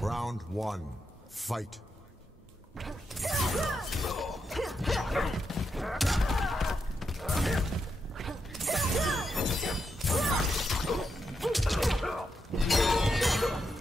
Round one, fight.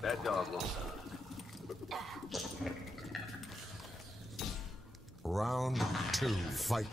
That dog won't. Round two, fight.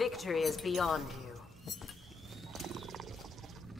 Victory is beyond you.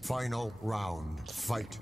Final round, fight.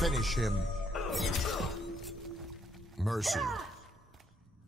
Finish him. Mercy.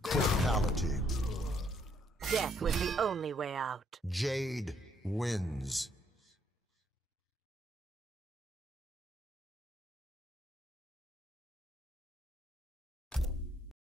Quitality. Death was the only way out. Jade wins.